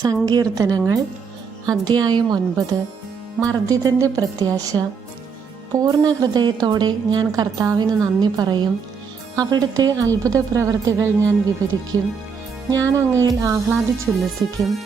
സങ്കീർത്തനങ്ങൾ അദ്ധ്യായം ഒൻപത് മർദ്ദിതന്റെ പ്രത്യാശ. പൂർണ ഹൃദയത്തോടെ ഞാൻ കർത്താവിന് നന്ദി പറയും. അവിടുത്തെ അത്ഭുത പ്രവൃത്തികൾ ഞാൻ വിവരിക്കും. ഞാൻ അങ്ങയിൽ ആഹ്ലാദിച്ചുല്ലസിക്കും.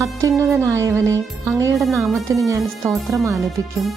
അത്യുന്നതനായവനെ അങ്ങയുടെ നാമത്തിന് ഞാൻ സ്തോത്രം ആലപിക്കും.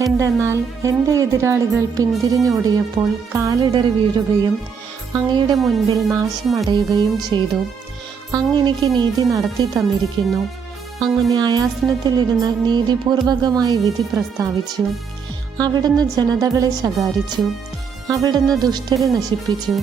എന്തെന്നാൽ എന്റെ എതിരാളികൾ പിന്തിരിഞ്ഞോടിയപ്പോൾ കാലിടറി വീഴുകയും അങ്ങയുടെ മുൻപിൽ നാശമടയുകയും ചെയ്തു. അങ്ങ് എനിക്ക് നീതി നടത്തി തന്നിരിക്കുന്നു. അങ്ങ് ന്യായാസനത്തിലിരുന്ന് നീതിപൂർവകമായി വിധി പ്രസ്താവിച്ചു. അവിടുന്ന് ജനതകളെ ശകാരിച്ചു. അവിടുന്ന് ദുഷ്ടരെ നശിപ്പിച്ചു.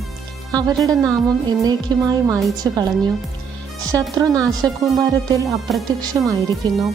അവരുടെ നാമം എന്നേക്കുമായി മായിച്ചു കളഞ്ഞു. ശത്രു നാശകൂമ്പാരത്തിൽ അപ്രത്യക്ഷമായിരിക്കുന്നു.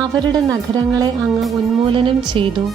അവരുടെ നഗരങ്ങളെ അങ്ങ് ഉന്മൂലനം ചെയ്തു.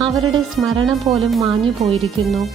അവരുടെ സ്മരണ പോലും മാഞ്ഞു പോയിരിക്കുന്നു.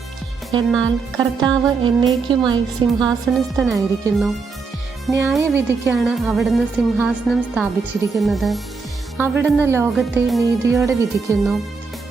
എന്നാൽ കർത്താവ് എന്നേക്കുമായി സിംഹാസനസ്ഥനായിരിക്കുന്നു. ന്യായവിധിക്കാണ് അവിടുന്ന് സിംഹാസനം സ്ഥാപിച്ചിരിക്കുന്നത്. അവിടുന്ന് ലോകത്തെ നീതിയോടെ വിധിക്കുന്നു.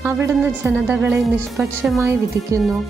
അവിടുന്ന് ജനതകളെ നിഷ്പക്ഷമായി വിധിക്കുന്നു.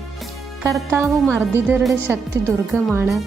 കർത്താവ് മർദ്ദിതരുടെ ശക്തി ദുർഗമാണ്.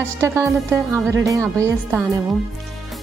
കഷ്ടകാലത്ത് അവരുടെ അഭയസ്ഥാനവും.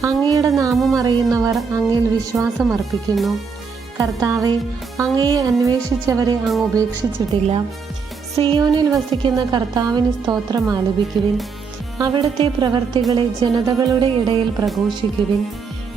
അങ്ങയുടെ നാമം അറിയുന്നവർ അങ്ങിൽ വിശ്വാസമർപ്പിക്കുന്നു കർത്താവെ അങ്ങയെ അന്വേഷിച്ചവരെ അങ്ങ് ഉപേക്ഷിച്ചിട്ടില്ല. സിയോനിൽ വസിക്കുന്ന കർത്താവിന് സ്തോത്രം ആലപിക്കുവിൻ. അവിടുത്തെ പ്രവർത്തികളെ ജനതകളുടെ ഇടയിൽ പ്രഘോഷിക്കുവിൻ.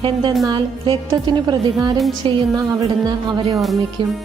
എന്തെന്നാൽ രക്തത്തിനു പ്രതികാരം ചെയ്യുന്ന അവിടുന്ന് അവരെ ഓർമ്മിക്കും.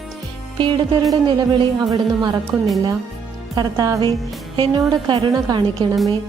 പീഡിതരുടെ നിലവിളി അവിടുന്ന് മറക്കുന്നില്ല. കർത്താവെ എന്നോട് കരുണ കാണിക്കണമേ.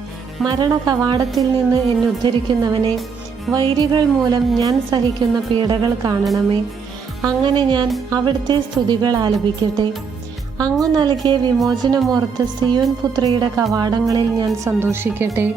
മരണ കവാടത്തിൽ നിന്ന് എന്നെ ഉദ്ധരിക്കുന്നവനെ വൈരികൾ മൂലം ഞാൻ സഹിക്കുന്ന പീഡകൾ കാണണമേ. അങ്ങനെ ഞാൻ അവിടുത്തെ സ്തുതികൾ ആലപിക്കട്ടെ. അങ്ങ് നൽകിയ വിമോചനമോർത്ത് സിയോൻ പുത്രിയുടെ കവാടങ്ങളിൽ ഞാൻ സന്തോഷിക്കട്ടെ.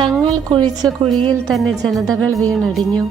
തങ്ങൾ കുഴിച്ച കുഴിയിൽ തന്നെ ജനതകൾ വീണടിഞ്ഞു.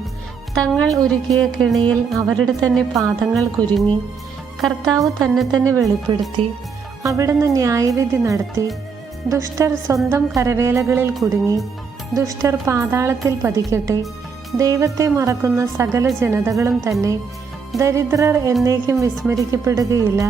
തങ്ങൾ ഒരുക്കിയ കിണിയിൽ അവരുടെ തന്നെ പാദങ്ങൾ കുരുങ്ങി. കർത്താവ് തന്നെ തന്നെ വെളിപ്പെടുത്തി. അവിടുന്ന് ന്യായവിധി നടത്തി. ദുഷ്ടർ സ്വന്തം കരവേലകളിൽ കുടുങ്ങി. ദുഷ്ടർ പാതാളത്തിൽ പതിക്കട്ടെ. ദൈവത്തെ മറക്കുന്ന സകല ജനതകളും തന്നെ ദരിദ്രർ എന്നേക്കും വിസ്മരിക്കപ്പെടുകയില്ല.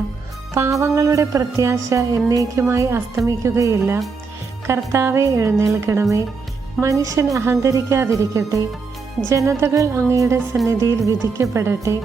പാവങ്ങളുടെ പ്രത്യാശ എന്നേക്കുമായി അസ്തമിക്കുകയില്ല. കർത്താവെ എഴുന്നേൽക്കണമേ. മനുഷ്യൻ അഹങ്കരിക്കാതിരിക്കട്ടെ. ജനതകൾ അങ്ങയുടെ സന്നിധിയിൽ വിധിക്കപ്പെടട്ടെ.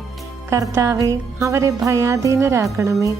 കർത്താവെ അവരെ ഭയാധീനരാക്കണമേ.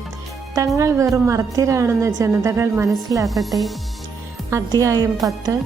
തങ്ങൾ വെറും മർത്യരാണെന്ന് ജനതകൾ മനസ്സിലാക്കട്ടെ. അധ്യായം പത്ത്.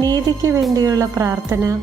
നീതിക്ക് വേണ്ടിയുള്ള പ്രാർത്ഥന.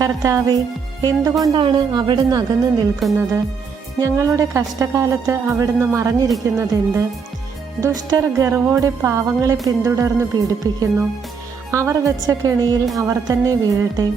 കർത്താവെ എന്തുകൊണ്ടാണ് അവിടുന്ന് അകന്നു നിൽക്കുന്നത്? ഞങ്ങളുടെ കഷ്ടകാലത്ത് അവിടുന്ന് മറഞ്ഞിരിക്കുന്നതെന്ത്? ദുഷ്ടർ ഗർവോടെ പാവങ്ങളെ പിന്തുടർന്ന് പീഡിപ്പിക്കുന്നു. അവർ വെച്ച കെണിയിൽ അവർ തന്നെ വീഴട്ടെ.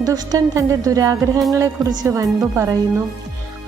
ദുഷ്ടൻ തന്റെ ദുരാഗ്രഹങ്ങളെക്കുറിച്ച് വൻപ് പറയുന്നു.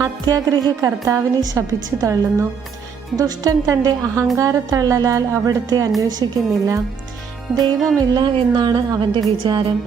അത്യാഗ്രഹി കർത്താവിനെ ശപിച്ചു തള്ളുന്നു. ദുഷ്ടൻ തന്റെ അഹങ്കാരത്തള്ളലാൽ അവിടുത്തെ അന്വേഷിക്കുന്നില്ല. ദൈവമില്ല എന്നാണ് അവന്റെ വിചാരം.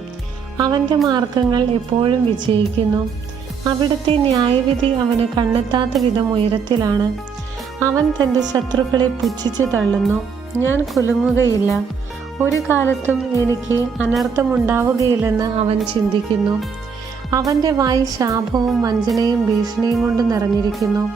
അവന്റെ മാർഗങ്ങൾ എപ്പോഴും വിജയിക്കുന്നു. അവിടുത്തെ ന്യായവിധി അവന് കണ്ണെത്താത്ത വിധം ഉയരത്തിലാണ്. അവൻ തന്റെ ശത്രുക്കളെ പുച്ഛിച്ചു തള്ളുന്നു. ഞാൻ കുലുങ്ങുകയില്ല. ഒരു കാലത്തും എനിക്ക് അനർത്ഥമുണ്ടാവുകയില്ലെന്ന് അവൻ ചിന്തിക്കുന്നു. അവന്റെ വായി ശാപവും വഞ്ചനയും ഭീഷണിയും കൊണ്ട് നിറഞ്ഞിരിക്കുന്നു.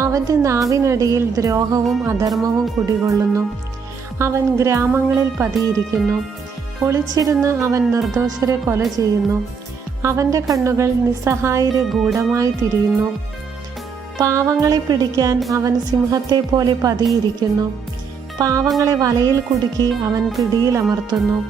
അവന്റെ നാവിനടിയിൽ ദ്രോഹവും അധർമ്മവും കുടികൊള്ളുന്നു. അവൻ ഗ്രാമങ്ങളിൽ പതിയിരിക്കുന്നു. ഒളിച്ചിരുന്ന് അവൻ നിർദോഷരെ കൊല ചെയ്യുന്നു. അവന്റെ കണ്ണുകൾ നിസ്സഹായരെ ഗൂഢമായി തിരിയുന്നു. പാവങ്ങളെ പിടിക്കാൻ അവൻ സിംഹത്തെ പോലെ പതിയിരിക്കുന്നു. പാവങ്ങളെ വലയിൽ കുടുക്കി അവൻ പിടിയിലമർത്തുന്നു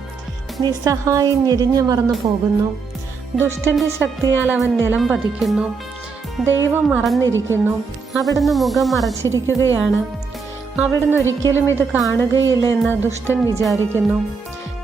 നിസ്സഹായം ഞെരിഞ്ഞമർന്നു പോകുന്നു. ദുഷ്ടന്റെ ശക്തിയാൽ അവൻ നിലം പതിക്കുന്നു. ദൈവം മറന്നിരിക്കുന്നു. അവിടുന്ന് മുഖം മറച്ചിരിക്കുകയാണ്. അവിടുന്ന് ഒരിക്കലും ഇത് കാണുകയില്ല എന്ന് ദുഷ്ടൻ വിചാരിക്കുന്നു.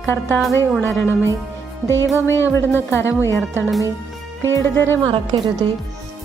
കർത്താവെ ഉണരണമേ. ദൈവമേ അവിടുന്ന് കരമുയർത്തണമേ. പീഡിതരെ മറക്കരുതേ.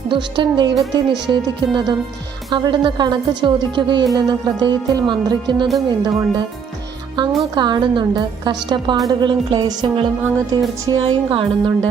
ദുഷ്ടൻ ദൈവത്തെ നിഷേധിക്കുന്നതും അവിടുന്ന് കണക്ക് ചോദിക്കുകയില്ലെന്ന് ഹൃദയത്തിൽ മന്ത്രിക്കുന്നതും എന്തുകൊണ്ട്? അങ്ങ് കാണുന്നുണ്ട് കഷ്ടപ്പാടുകളും ക്ലേശങ്ങളും അങ്ങ് തീർച്ചയായും കാണുന്നുണ്ട്.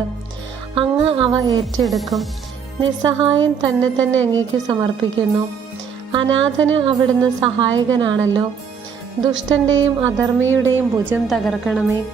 അങ്ങ് അവ ഏറ്റെടുക്കും. നിസ്സഹായൻ തന്നെ തന്നെ അങ്ങേക്ക് സമർപ്പിക്കുന്നു. അനാഥന് അവിടുന്ന് സഹായകനാണല്ലോ. ദുഷ്ടന്റെയും അധർമ്മിയുടെയും ഭുജം തകർക്കണമേ.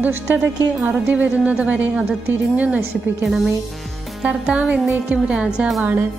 ദുഷ്ടതയ്ക്ക് അറുതി വരുന്നത് വരെ അത് തിരിഞ്ഞു നശിപ്പിക്കണമേ. കർത്താവ് എന്നേക്കും രാജാവാണ്.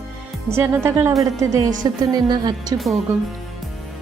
ജനതകൾ അവിടുത്തെ ദേശത്തു നിന്ന് അറ്റുപോകും.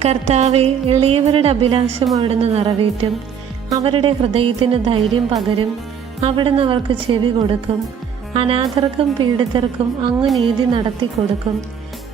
കർത്താവെ എളിയവരുടെ അഭിലാഷം അവിടുന്ന് നിറവേറ്റും. അവരുടെ ഹൃദയത്തിന് ധൈര്യം പകരും. അവിടുന്ന് അവർക്ക് ചെവി കൊടുക്കും. അനാഥർക്കും പീഡിതർക്കും അങ്ങ് നീതി നടത്തി കൊടുക്കും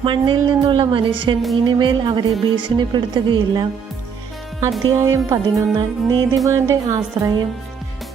മണ്ണിൽ നിന്നുള്ള മനുഷ്യൻ ഇനിമേൽ അവരെ ഭീഷണിപ്പെടുത്തുകയില്ല. അധ്യായം പതിനൊന്ന്. നീതിമാന്റെ ആശ്രയം.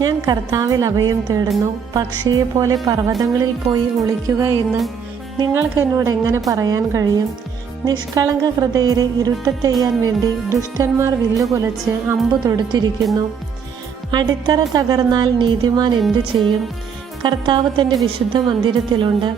ഞാൻ കർത്താവിൽ അഭയം തേടുന്നു. പക്ഷിയെ പോലെ പർവതങ്ങളിൽ പോയി ഒളിക്കുക എന്ന് നിങ്ങൾക്ക് എന്നോട് എങ്ങനെ പറയാൻ കഴിയും? നിഷ്കളങ്ക ഹൃദയരെ ഇരുട്ടത്തെയ്യാൻ വേണ്ടി ദുഷ്ടന്മാർ വില്ലുകൊലച്ച് അമ്പു തൊടുത്തിരിക്കുന്നു. അടിത്തറ തകർന്നാൽ നീതിമാൻ എന്തു ചെയ്യും? കർത്താവ് തന്റെ വിശുദ്ധ മന്ദിരത്തിലുണ്ട്.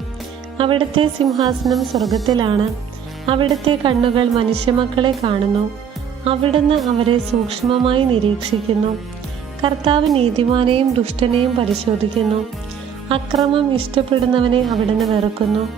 അവിടുത്തെ സിംഹാസനം സ്വർഗത്തിലാണ് അവിടുത്തെ കണ്ണുകൾ മനുഷ്യമക്കളെ കാണുന്നു. അവിടുന്ന് അവരെ സൂക്ഷ്മമായി നിരീക്ഷിക്കുന്നു. കർത്താവ് നീതിമാനെയും ദുഷ്ടനെയും പരിശോധിക്കുന്നു. അക്രമം ഇഷ്ടപ്പെടുന്നവനെ അവിടുന്ന് വെറുക്കുന്നു.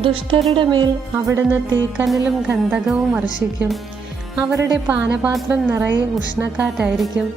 ദുഷ്ടരുടെ മേൽ അവിടുന്ന് തീക്കനലും ഗന്ധകവും വർഷിക്കും. അവരുടെ പാനപാത്രം നിറയെ ഉഷ്ണക്കാറ്റായിരിക്കും.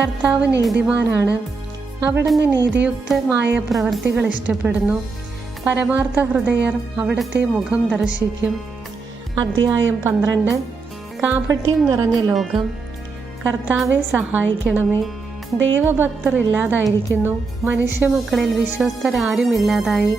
കർത്താവ് നീതിമാനാണ്. അവിടുന്ന് നീതിയുക്തമായ പ്രവൃത്തികൾ ഇഷ്ടപ്പെടുന്നു. പരമാർത്ഥ ഹൃദയർ അവിടുത്തെ മുഖം ദർശിക്കും. അധ്യായം പന്ത്രണ്ട്. കാപട്യം നിറഞ്ഞ ലോകം. കർത്താവെ സഹായിക്കണമേ. ദൈവഭക്തർ ഇല്ലാതായിരിക്കുന്നു. മനുഷ്യമക്കളിൽ വിശ്വസ്തരാരുമില്ലാതായി.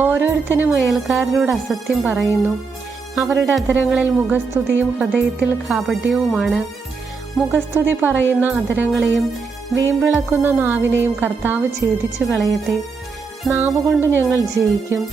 ഓരോരുത്തരും അയൽക്കാരനോട് അസത്യം പറയുന്നു. അവരുടെ അധരങ്ങളിൽ മുഖസ്തുതിയും ഹൃദയത്തിൽ കാപട്യവുമാണ്. മുഖസ്തുതി പറയുന്ന അധരങ്ങളെയും വീമ്പിളക്കുന്ന നാവിനെയും കർത്താവ് ഛേദിച്ചു കളയട്ടെ. നാവ് കൊണ്ട് ഞങ്ങൾ ജയിക്കും.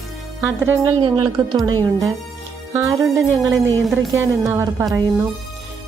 അധരങ്ങൾ ഞങ്ങൾക്ക് തുണയുണ്ട്. ആരുണ്ട് ഞങ്ങളെ നിയന്ത്രിക്കാൻ എന്നവർ പറയുന്നു.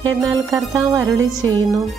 എന്നാൽ കർത്താവ് അരുളി ചെയ്യുന്നു.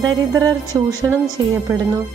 ദരിദ്രർ ചൂഷണം ചെയ്യപ്പെടുന്നു.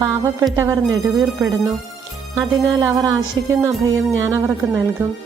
പാവപ്പെട്ടവർ നെടുവീർപ്പെടുന്നു. അതിനാൽ അവർ ആശിക്കുന്ന അഭയം ഞാൻ അവർക്ക് നൽകും.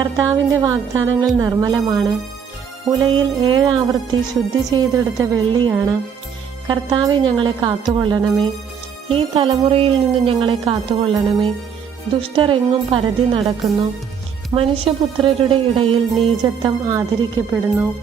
കർത്താവിന്റെ വാഗ്ദാനങ്ങൾ നിർമ്മലമാണ്. ഉലയിൽ ഏഴ് ആവർത്തി ശുദ്ധി ചെയ്തെടുത്ത വെള്ളിയാണ്. കർത്താവെ ഞങ്ങളെ കാത്തുകൊള്ളണമേ. ഈ തലമുറയിൽ നിന്ന് ഞങ്ങളെ കാത്തുകൊള്ളണമേ. ദുഷ്ടരെങ്ങും പരതി നടക്കുന്നു. മനുഷ്യപുത്രരുടെ ഇടയിൽ നീചത്വം ആദരിക്കപ്പെടുന്നു.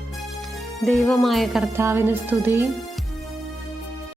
ദൈവമായ കർത്താവിന് സ്തുതി